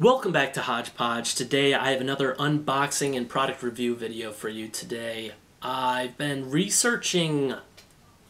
Welcome back to Hodgepodge. Today I have another unboxing and product review video for you today. I've been researching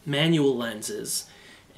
manual lenses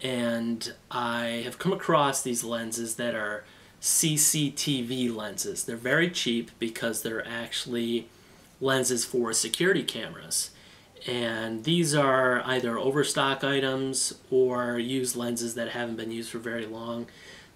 and I have come across these lenses that are CCTV lenses. They're very cheap because they're actually lenses for security cameras. And these are either overstock items or used lenses that haven't been used for very long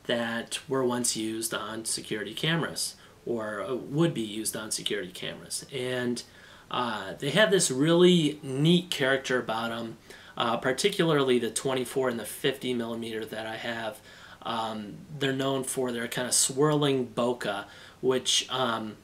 that were once used on security cameras or uh, would be used on security cameras. And uh, they have this really neat character about them, uh, particularly the 24 and the 50 millimeter that I have. Um, they're known for their kind of swirling bokeh, which um,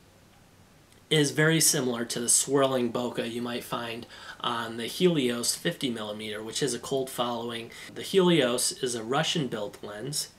is very similar to the swirling bokeh you might find on the Helios 50 millimeter, which is a cult following. The Helios is a Russian built lens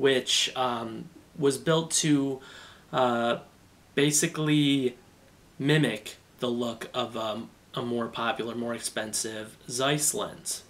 which um, was built to uh, basically mimic the look of um, a more popular, more expensive Zeiss lens.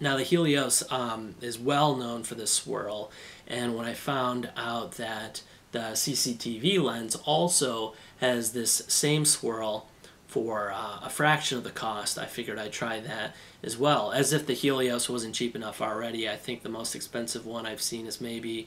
Now the Helios um, is well known for this swirl, and when I found out that the CCTV lens also has this same swirl for uh, a fraction of the cost, I figured I'd try that as well. As if the Helios wasn't cheap enough already, I think the most expensive one I've seen is maybe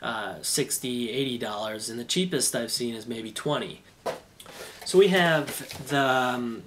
uh, 60 80 dollars and the cheapest I've seen is maybe 20 so we have the um,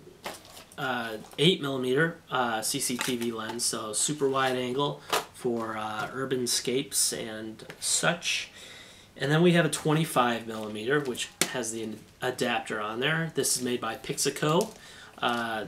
uh, 8 millimeter uh, CCTV lens so super wide angle for uh, urban scapes and such and then we have a 25 millimeter which has the adapter on there. This is made by Pixco, uh,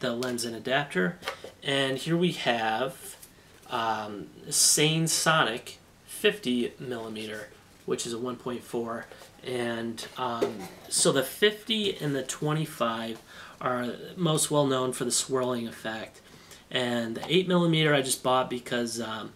the lens and adapter. And here we have um, Sainsonic 50 millimeter, which is a 1.4. And um, so the 50 and the 25 are most well known for the swirling effect. And the 8 millimeter I just bought because um,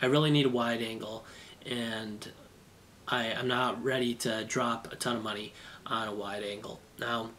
I really need a wide angle and I am not ready to drop a ton of money on a wide angle. Now,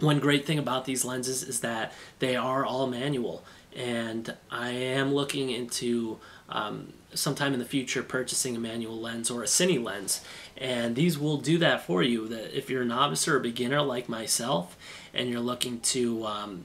one great thing about these lenses is that they are all manual and I am looking into um, sometime in the future purchasing a manual lens or a cine lens and these will do that for you that if you're a novice or a beginner like myself and you're looking to um,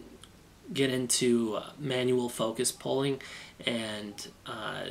get into uh, manual focus pulling and uh,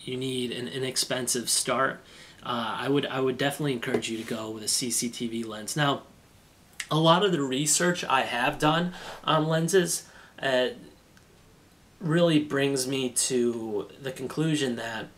you need an inexpensive start uh, I would I would definitely encourage you to go with a CCTV lens. Now, a lot of the research I have done on lenses uh, really brings me to the conclusion that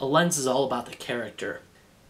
a lens is all about the character.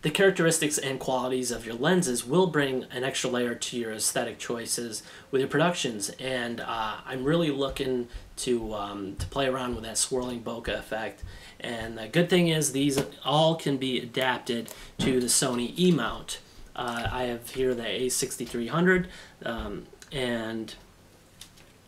The characteristics and qualities of your lenses will bring an extra layer to your aesthetic choices with your productions, and uh, I'm really looking to um, to play around with that swirling bokeh effect. And the good thing is these all can be adapted to the Sony E-mount. Uh, I have here the A6300, um, and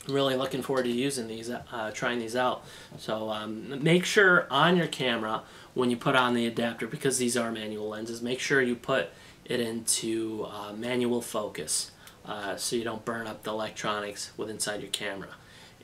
really looking forward to using these, uh, trying these out. So um, make sure on your camera when you put on the adapter, because these are manual lenses, make sure you put it into uh, manual focus uh, so you don't burn up the electronics with inside your camera.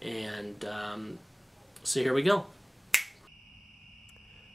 And um, so here we go.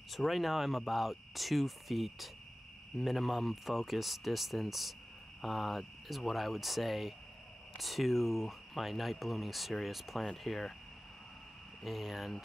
So right now I'm about two feet minimum focus distance uh, is what I would say to my night blooming cereus plant here. And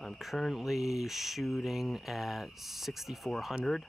I'm currently shooting at 6400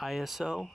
ISO.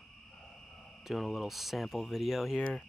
Doing a little sample video here.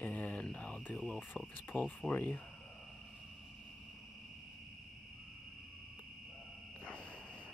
And I'll do a little focus pull for you.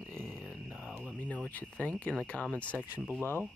And uh, let me know what you think in the comments section below.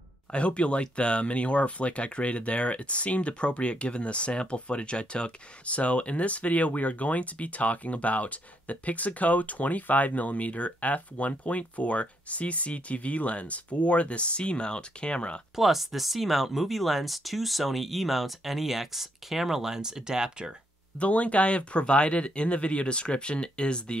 Hope you liked the mini horror flick I created there. It seemed appropriate given the sample footage I took. So in this video we are going to be talking about the Pixco 25mm f1.4 CCTV lens for the C-mount camera, plus the C-mount movie lens to Sony E-mount NEX camera lens adapter. The link I have provided in the video description is the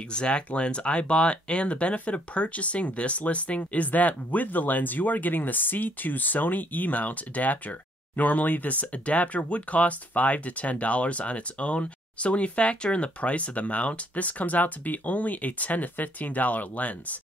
exact lens I bought, and the benefit of purchasing this listing is that with the lens you are getting the C2 Sony E-mount adapter. Normally this adapter would cost 5 to $10 on its own, so when you factor in the price of the mount, this comes out to be only a 10 to $15 lens.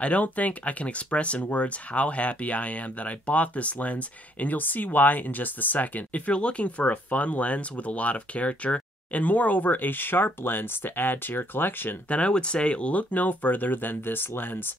I don't think I can express in words how happy I am that I bought this lens, and you'll see why in just a second. If you're looking for a fun lens with a lot of character, and moreover a sharp lens to add to your collection, then I would say look no further than this lens.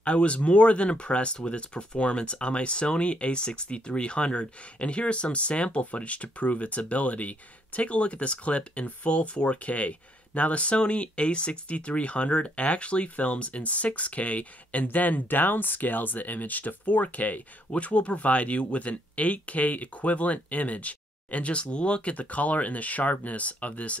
I was more than impressed with its performance on my Sony a6300, and here is some sample footage to prove its ability. Take a look at this clip in full 4K. Now the Sony a6300 actually films in 6K and then downscales the image to 4K, which will provide you with an 8K equivalent image and just look at the color and the sharpness of this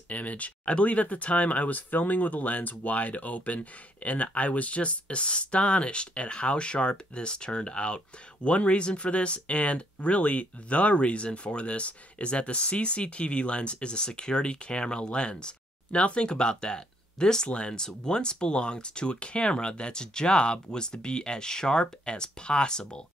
image. I believe at the time I was filming with the lens wide open and I was just astonished at how sharp this turned out. One reason for this, and really the reason for this, is that the CCTV lens is a security camera lens. Now think about that. This lens once belonged to a camera that's job was to be as sharp as possible.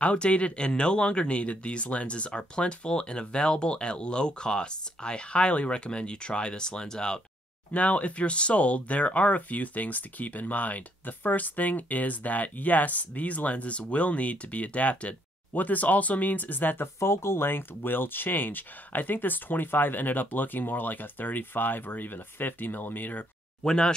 Outdated and no longer needed, these lenses are plentiful and available at low costs. I highly recommend you try this lens out. Now, if you're sold, there are a few things to keep in mind. The first thing is that yes, these lenses will need to be adapted. What this also means is that the focal length will change. I think this 25 ended up looking more like a 35 or even a 50 millimeter. When not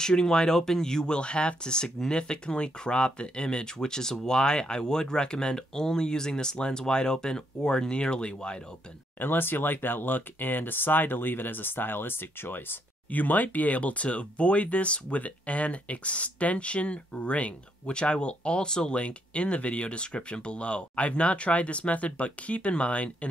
shooting wide open, you will have to significantly crop the image, which is why I would recommend only using this lens wide open or nearly wide open, unless you like that look and decide to leave it as a stylistic choice. You might be able to avoid this with an extension ring, which I will also link in the video description below. I've not tried this method, but keep in mind an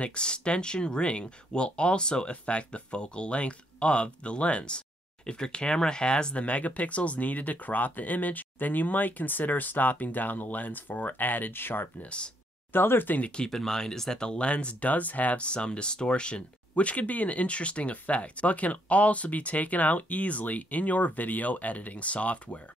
extension ring will also affect the focal length of the lens. If your camera has the megapixels needed to crop the image, then you might consider stopping down the lens for added sharpness. The other thing to keep in mind is that the lens does have some distortion, which could be an interesting effect, but can also be taken out easily in your video editing software.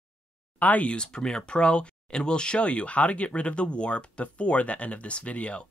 I use Premiere Pro and will show you how to get rid of the warp before the end of this video.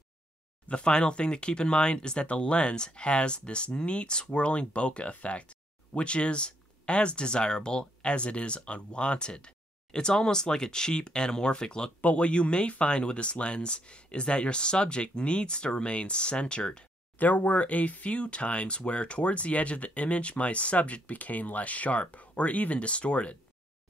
The final thing to keep in mind is that the lens has this neat swirling bokeh effect, which is as desirable as it is unwanted. It's almost like a cheap anamorphic look, but what you may find with this lens is that your subject needs to remain centered. There were a few times where towards the edge of the image my subject became less sharp or even distorted.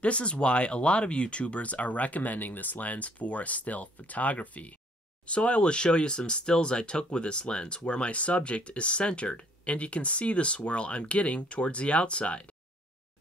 This is why a lot of YouTubers are recommending this lens for still photography. So I will show you some stills I took with this lens where my subject is centered and you can see the swirl I'm getting towards the outside.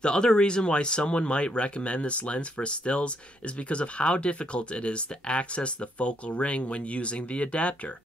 The other reason why someone might recommend this lens for stills is because of how difficult it is to access the focal ring when using the adapter.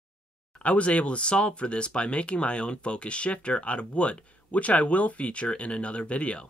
I was able to solve for this by making my own focus shifter out of wood, which I will feature in another video.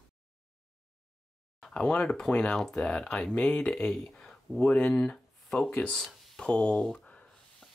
I wanted to point out that I made a wooden focus pull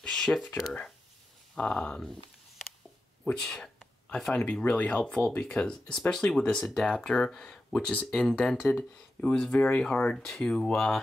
shifter, um, which I find to be really helpful because, especially with this adapter, which is indented, it was very hard to uh,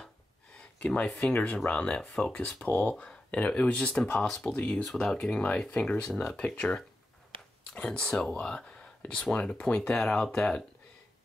get my fingers around that focus pull. And it, it, was just impossible to use without getting my fingers in the picture. And so uh, I just wanted to point that out that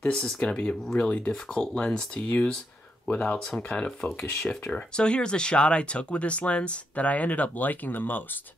this is going to be a really difficult lens to use without some kind of focus shifter. So here's a shot I took with this lens that I ended up liking the most.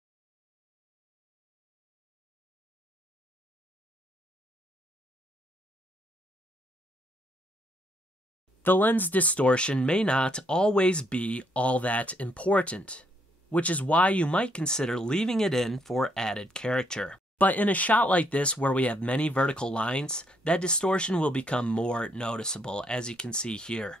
The lens distortion may not always be all that important, which is why you might consider leaving it in for added character. But in a shot like this where we have many vertical lines, that distortion will become more noticeable as you can see here.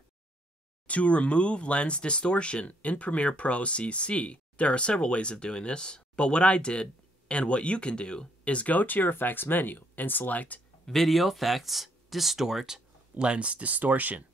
To remove lens distortion in Premiere Pro CC, There are several ways of doing this, but what I did and what you can do is go to your effects menu and select Video Effects, Distort, Lens Distortion,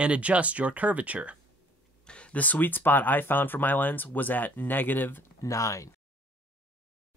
and adjust your curvature. The sweet spot I found for my lens was at negative 9.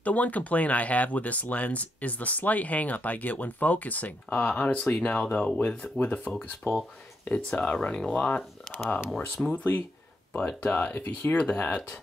The one complaint I have with this lens is the slight hangup I get when focusing. Uh, honestly, now though, with, with the focus pull, it's uh, running a lot uh, more smoothly. But uh, if you hear that,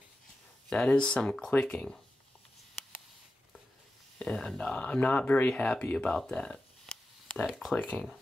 that is some clicking. And uh, I'm not very happy about that, that clicking.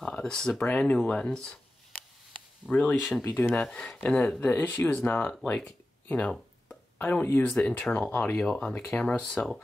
Uh, this is a brand new lens. Really shouldn't be doing that. And the, the issue is not like, you know, I don't use the internal audio on the camera, so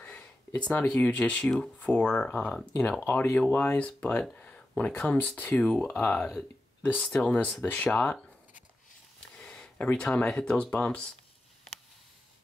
it's not a huge issue for, um, you know, audio-wise, but when it comes to uh, the stillness of the shot, every time I hit those bumps,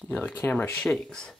you know, the camera shakes.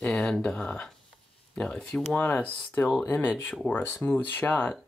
And, uh, know, if you want a still image or a smooth shot,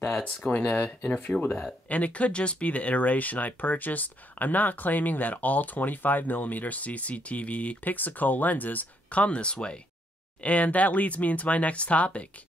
that's going to interfere with that. And it could just be the iteration I purchased. I'm not claiming that all 25mm CCTV Pixco lenses come this way. And that leads me into my next topic.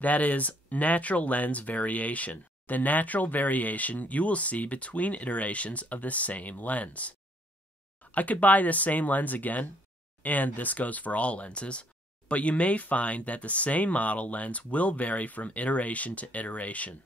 That is natural lens variation. The natural variation you will see between iterations of the same lens. I could buy this same lens again, and this goes for all lenses, but you may find that the same model lens will vary from iteration to iteration.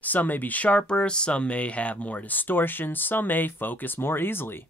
Some may be sharper, some may have more distortion, some may focus more easily.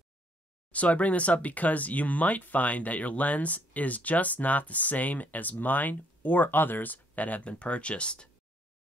So I bring this up because you might find that your lens is just not the same as mine or others that have been purchased.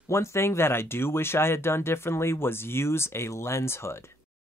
One thing that I do wish I had done differently was use a lens hood.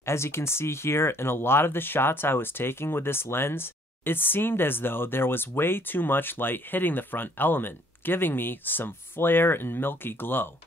As you can see here, in a lot of the shots I was taking with this lens, it seemed as though there was way too much light hitting the front element, giving me some flare and milky glow.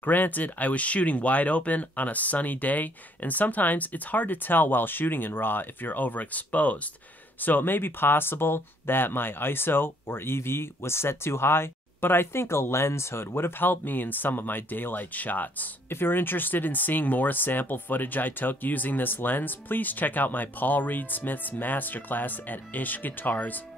Granted, I was shooting wide open on a sunny day, and sometimes it's hard to tell while shooting in RAW if you're overexposed, so it may be possible that my ISO or EV was set too high, but I think a lens hood would have helped me in some of my daylight shots. If you're interested in seeing more sample footage I took using this lens, please check out my Paul Reed Smith's masterclass at Ish Guitars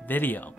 video.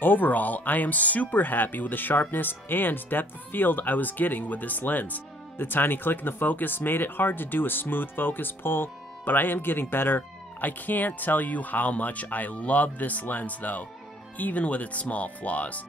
Overall, I am super happy with the sharpness and depth of field I was getting with this lens. The tiny click in the focus made it hard to do a smooth focus pull, but I am getting better. I can't tell you how much I love this lens though, even with its small flaws.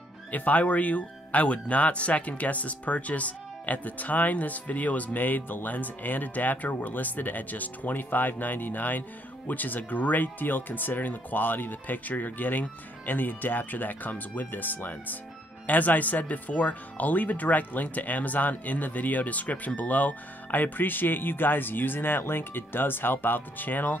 If I were you, I would not second guess this purchase. At the time this video was made, the lens and adapter were listed at just $25.99, which is a great deal considering the quality of the picture you're getting and the adapter that comes with this lens. As I said before, I'll leave a direct link to Amazon in the video description below. I appreciate you guys using that link, it does help out the channel.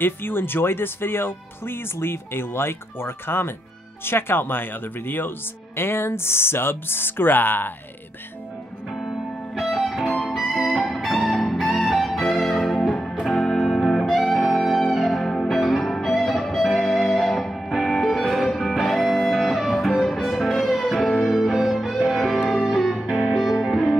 If you enjoyed this video, please leave a like or a comment. Check out my other videos and subscribe.